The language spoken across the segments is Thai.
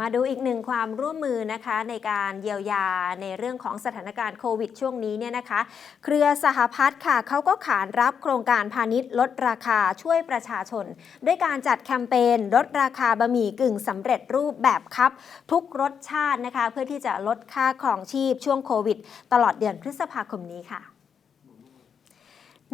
มาดูอีกหนึ่งความร่วมมือนะคะในการเยียวยาในเรื่องของสถานการณ์โควิดช่วงนี้เนี่ยนะคะ เครือสหพัฒน์ค่ะเขาก็ขานรับโครงการพาณิชย์ลดราคาช่วยประชาชน ด้วยการจัดแคมเปญลดราคาบะหมี่กึ่งสำเร็จรูปแบบคัพทุกรสชาตินะคะ เพื่อที่จะลดค่าครองชีพช่วงโควิด ตลอดเดือนพฤษภาคมนี้ค่ะ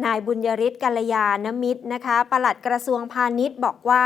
นายบุญยริศกัลยาณมิตรนะคะ ปลัดกระทรวงพาณิชย์บอกว่า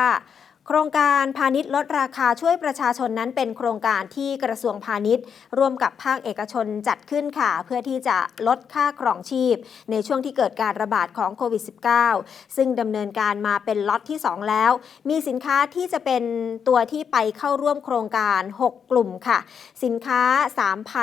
โครงการพาณิชย์ลดราคาช่วยประชาชนนั้นเป็นโครงการที่กระทรวงพาณิชย์ ร่วมกับภาคเอกชนจัดขึ้นค่ะ เพื่อที่จะลดค่าครองชีพ ในช่วงที่เกิดการระบาดของโควิด -19 ซึ่งดำเนินการมาเป็นล็อตที่ 2 แล้ว มีสินค้าที่จะเป็นตัวที่ไปเข้าร่วมโครงการ 6 กลุ่มค่ะ สินค้า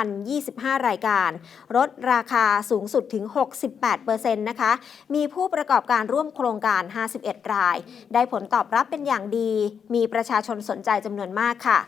3,025 รายการ ลดราคาสูงสุดถึง 68%นะคะ มีผู้ประกอบการร่วมโครงการ 51 ราย ได้ผลตอบรับเป็นอย่างดีมีประชาชนสนใจจำนวนมากค่ะ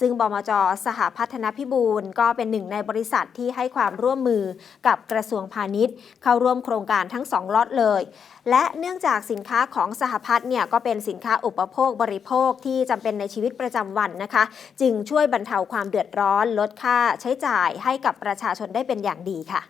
ซึ่งบมจสหพัฒนพิบูลก็เป็นหนึ่งในบริษัทที่ให้ความร่วมมือกับกระทรวงพาณิชย์ เข้าร่วมโครงการทั้ง2ล็อตเลย และเนื่องจากสินค้าของสหพัฒน์เนี่ยก็เป็นสินค้าอุปโภคบริโภคที่จำเป็นในชีวิตประจำวันนะคะ จึงช่วยบรรเทาความเดือดร้อนลดค่าใช้จ่ายให้กับประชาชนได้เป็นอย่างดีค่ะ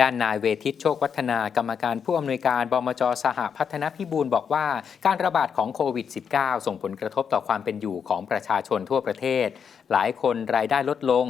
ด้านนายเวทิตโชควัฒนากรรมการผู้อำนวยการบมจสหพัฒนพิบูลบอกว่า การระบาดของโควิด -19 ส่งผลกระทบต่อความเป็นอยู่ของประชาชนทั่วประเทศ หลายคนรายได้ลดลง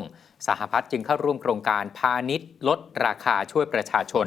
สหพัฒน์จึงเข้าร่วมโครงการพาณิชย์ ลดราคาช่วยประชาชน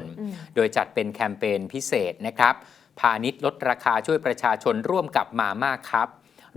โดยจัดเป็นแคมเปญพิเศษนะครับ พาณิชย์ลดราคาช่วยประชาชนร่วมกับมาม่าครับ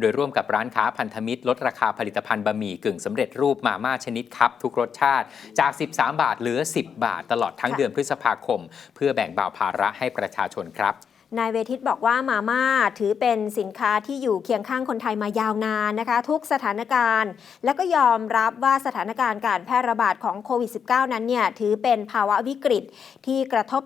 โดยร่วมกับร้านค้าพันธมิตร ลดราคาผลิตภัณฑ์บะหมี่กึ่งสำเร็จรูปมาม่าชนิดครับ ทุกรสชาติจาก 13 บาทเหลือ 10 บาท ตลอดทั้งเดือนพฤษภาคม เพื่อแบ่งเบาภาระให้ประชาชนครับ นายเวทิตบอกว่ามาม่าถือเป็นสินค้าที่อยู่เคียงข้างคนไทยมายาวนานนะคะ ทุกสถานการณ์ แล้วก็ยอมรับว่าสถานการณ์การแพร่ระบาดของโควิด -19 นั้นเนี่ยถือเป็นภาวะวิกฤต ที่กระทบ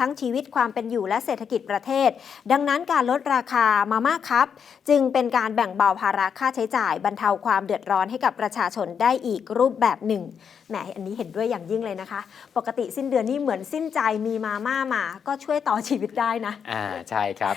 ทั้งชีวิตความเป็นอยู่และเศรษฐกิจประเทศ ดังนั้นการลดราคามาม่าครับ จึงเป็นการแบ่งเบาภาระค่าใช้จ่าย บรรเทาความเดือดร้อนให้กับประชาชนได้อีกรูปแบบหนึ่งแหมอันนี้เห็นด้วยอย่างยิ่งเลยนะคะ ปกติสิ้นเดือนนี่เหมือนสิ้นใจมีมาม่ามา ก็ช่วยต่อชีวิตได้นะอ่าใช่ครับ